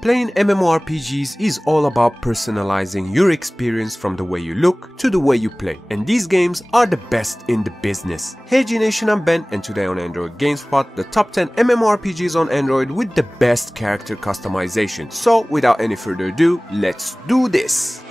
Playing MMORPGs is all about personalizing your experience from the way you look to the way you play, and these games are the best in the business. Hey AG Nation, I'm Ben, and today on Android GameSpot, the top 10 MMORPGs on Android with the best character customization. So, without any further ado, let's do this!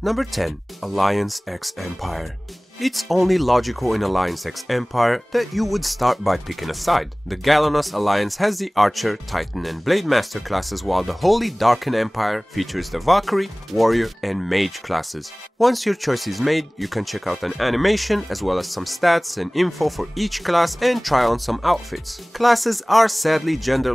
Number 10 Alliance X Empire it's only logical in Alliance X Empire that you would start by picking a side. The Galanos Alliance has the Archer, Titan and Blade Master classes while the Holy Darkan Empire features the Valkyrie, Warrior and Mage classes. Once your choice is made, you can check out an animation as well as some stats and info for each class and try on some outfits. Classes are sadly gender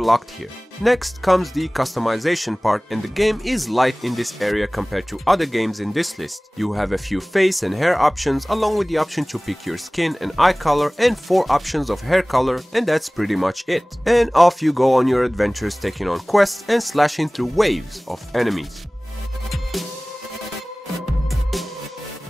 locked here. Next comes the customization part and the game is light in this area compared to other games in this list. You have a few face and hair options along with the option to pick your skin and eye color and 4 options of hair color and that's pretty much it. And off you go on your adventures taking on quests and slashing through waves of enemies.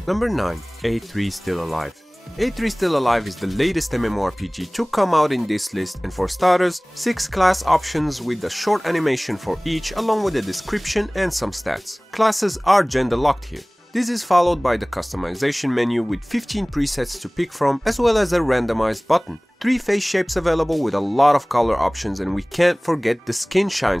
Number 9. A3 Still Alive a3 Still Alive is the latest MMORPG to come out in this list and for starters, 6 class options with a short animation for each along with a description and some stats. Classes are gender locked here. This is followed by the customization menu with 15 presets to pick from as well as a randomized button. 3 face shapes available with a lot of color options and we can't forget the skin shine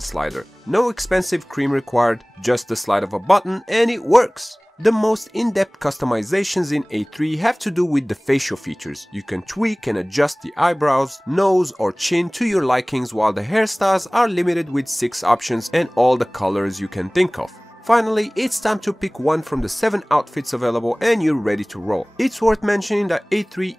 slider. No expensive cream required, just the slide of a button and it works! The most in-depth customizations in A3 have to do with the facial features. You can tweak and adjust the eyebrows, nose or chin to your likings while the hairstyles are limited with 6 options and all the colors you can think of. Finally, it's time to pick one from the 7 outfits available and you're ready to roll. It's worth mentioning that A3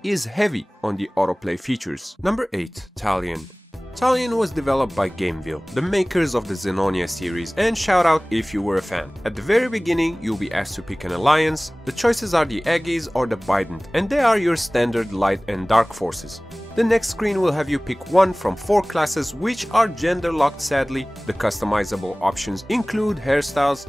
is heavy on the autoplay features. Number 8. Talion Talion was developed by Gameville, the makers of the Zenonia series, and shout out if you were a fan. At the very beginning, you'll be asked to pick an alliance, the choices are the Aegis or the Bident, and they are your standard light and dark forces. The next screen will have you pick one from four classes which are gender locked sadly. The customizable options include hairstyles,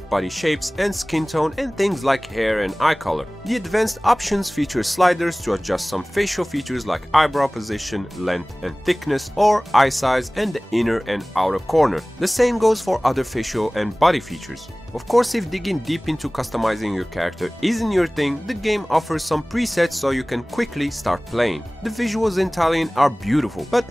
body shapes and skin tone and things like hair and eye color. The advanced options feature sliders to adjust some facial features like eyebrow position, length and thickness or eye size and the inner and outer corner. The same goes for other facial and body features. Of course, if digging deep into customizing your character isn't your thing, the game offers some presets so you can quickly start playing. The visuals in Talion are beautiful, but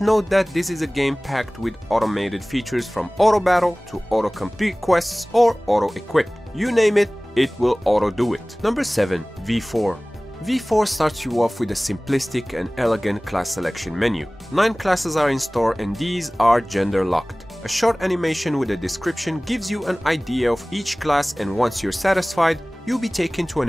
note that this is a game packed with automated features from auto battle to auto complete quests or auto equip. You name it, it will auto do it. Number 7. V4 V4 starts you off with a simplistic and elegant class selection menu. 9 classes are in store and these are gender locked. A short animation with a description gives you an idea of each class and once you're satisfied, you'll be taken to an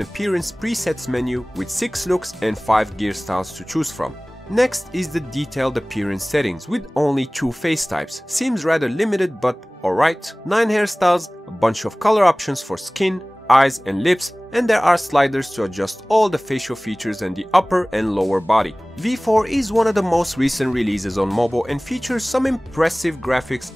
appearance presets menu with 6 looks and 5 gear styles to choose from. Next is the detailed appearance settings with only 2 face types. Seems rather limited but alright. 9 hairstyles, a bunch of color options for skin, eyes and lips and there are sliders to adjust all the facial features and the upper and lower body. V4 is one of the most recent releases on mobile and features some impressive graphics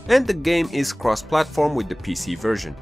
and the game is cross-platform with the PC version.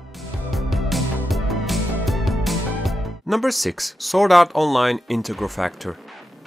Number 6. Sword Art Online Integral Factor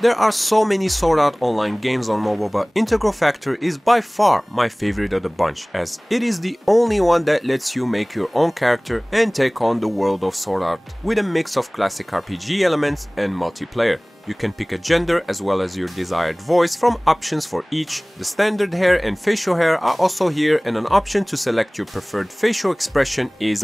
there are so many Sword Art Online games on mobile but Integral Factor is by far my favorite of the bunch as it is the only one that lets you make your own character and take on the world of Sword Art with a mix of classic RPG elements and multiplayer. You can pick a gender as well as your desired voice from options for each. The standard hair and facial hair are also here and an option to select your preferred facial expression is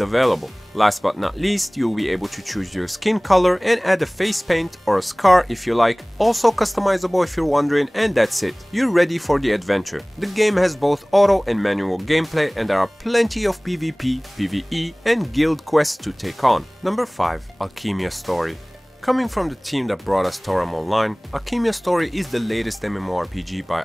available. Last but not least, you'll be able to choose your skin color and add a face paint or a scar if you like, also customizable if you're wondering and that's it. You're ready for the adventure. The game has both auto and manual gameplay and there are plenty of PvP, PvE and guild quests to take on. Number 5. Alchemia Story Coming from the team that brought us Toram Online, Alchemia Story is the latest MMORPG by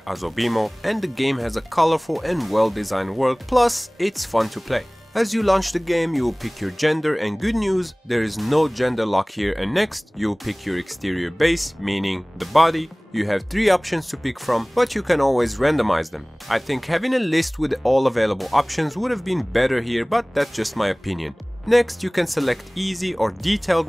Asobimo and the game has a colorful and well designed world plus it's fun to play. As you launch the game, you will pick your gender and good news, there is no gender lock here and next, you will pick your exterior base, meaning the body. You have 3 options to pick from, but you can always randomize them. I think having a list with all available options would have been better here, but that's just my opinion. Next, you can select easy or detailed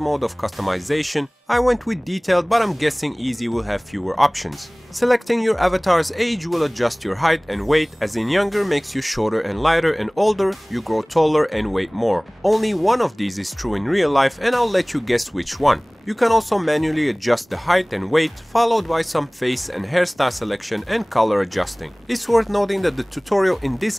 mode of customization. I went with detailed, but I'm guessing easy will have fewer options. Selecting your avatar's age will adjust your height and weight, as in younger makes you shorter and lighter and older, you grow taller and weight more. Only one of these is true in real life and I'll let you guess which one. You can also manually adjust the height and weight, followed by some face and hairstyle selection and color adjusting. It's worth noting that the tutorial in this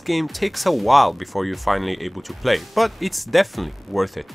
game takes a while before you're finally able to play, but it's definitely worth it.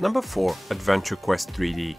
Number 4. Adventure Quest 3D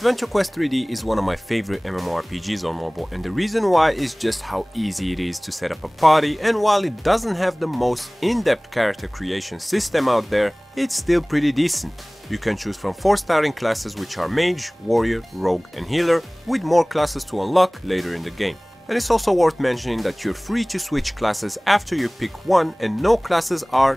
Adventure Quest 3D is one of my favorite MMORPGs on mobile and the reason why is just how easy it is to set up a party and while it doesn't have the most in-depth character creation system out there, it's still pretty decent. You can choose from 4 starting classes which are Mage, Warrior, Rogue and Healer, with more classes to unlock later in the game. And it's also worth mentioning that you're free to switch classes after you pick one and no classes are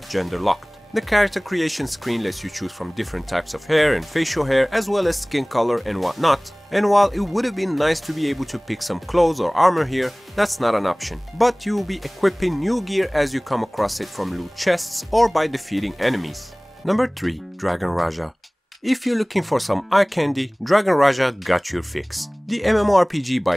gender locked. The character creation screen lets you choose from different types of hair and facial hair as well as skin color and whatnot. And while it would have been nice to be able to pick some clothes or armor here, that's not an option. But you will be equipping new gear as you come across it from loot chests or by defeating enemies. Number 3. Dragon Raja If you're looking for some eye candy, Dragon Raja got your fix. The MMORPG by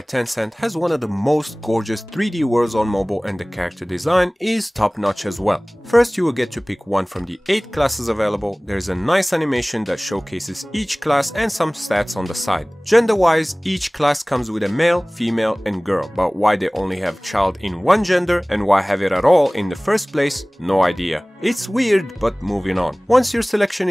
Tencent has one of the most gorgeous 3D worlds on mobile and the character design is top notch as well. First you will get to pick one from the 8 classes available, there's a nice animation that showcases each class and some stats on the side. Gender wise, each class comes with a male, female and girl, but why they only have child in one gender and why have it at all in the first place, no idea. It's weird, but moving on. Once your selection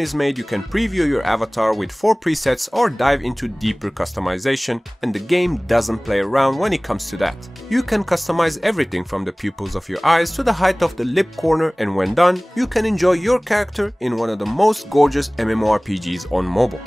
is made, you can preview your avatar with 4 presets or dive into deeper customization and the game doesn't play around when it comes to that. You can customize everything from the pupils of your eyes to the height of the lip corner and when done, you can enjoy your character in one of the most gorgeous MMORPGs on mobile.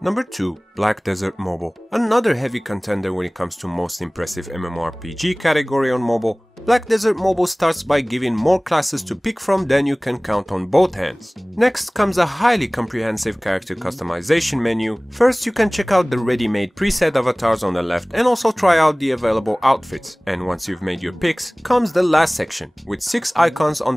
Number 2. Black Desert Mobile Another heavy contender when it comes to most impressive MMORPG category on mobile, Black Desert Mobile starts by giving more classes to pick from than you can count on both hands. Next comes a highly comprehensive character customization menu. First you can check out the ready-made preset avatars on the left and also try out the available outfits. And once you've made your picks, comes the last section, with 6 icons on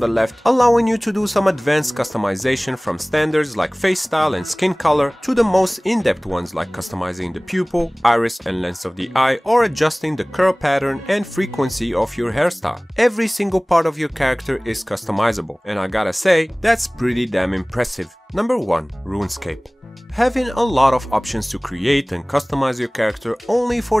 the left allowing you to do some advanced customization from standards like face style and skin color to the most in-depth ones like customizing the pupil, iris and lens of the eye or adjusting the curl pattern and frequency of your hairstyle style. Every single part of your character is customizable, and I gotta say, that's pretty damn impressive. Number 1. RuneScape Having a lot of options to create and customize your character only for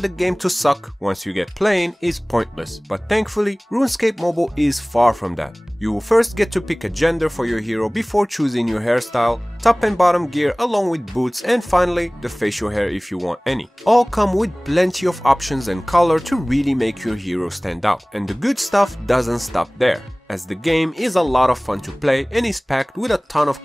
the game to suck once you get playing is pointless, but thankfully RuneScape Mobile is far from that. You will first get to pick a gender for your hero before choosing your hairstyle, top and bottom gear along with boots and finally the facial hair if you want any. All come with plenty of options and color to really make your hero stand out. And the good stuff doesn't stop there as the game is a lot of fun to play and is packed with a ton of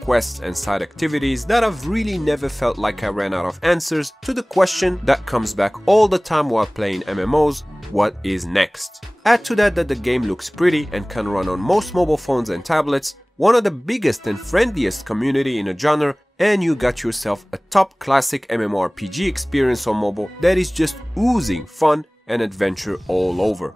quests and side activities that I've really never felt like I ran out of answers to the question that comes back all the time while playing MMOs, what is next? Add to that that the game looks pretty and can run on most mobile phones and tablets, one of the biggest and friendliest community in a genre and you got yourself a top classic MMORPG experience on mobile that is just oozing fun and adventure all over.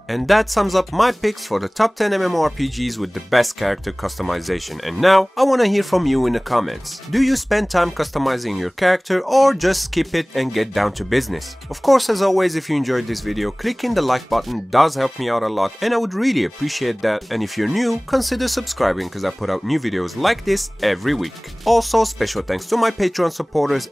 And that sums up my picks for the top 10 MMORPGs with the best character customization. And now I wanna hear from you in the comments. Do you spend time customizing your character or just skip it and get down to business? Of course, as always, if you enjoyed this video, clicking the like button does help me out a lot and I would really appreciate that. And if you're new, consider subscribing because I put out new videos like this every week. Also, special thanks to my Patreon supporters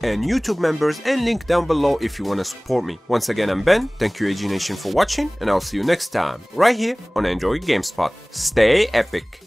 and YouTube members and link down below if you wanna support me. Once again, I'm Ben. Thank you, AG Nation for watching and I'll see you next time right here on Android GameSpot. Stay epic!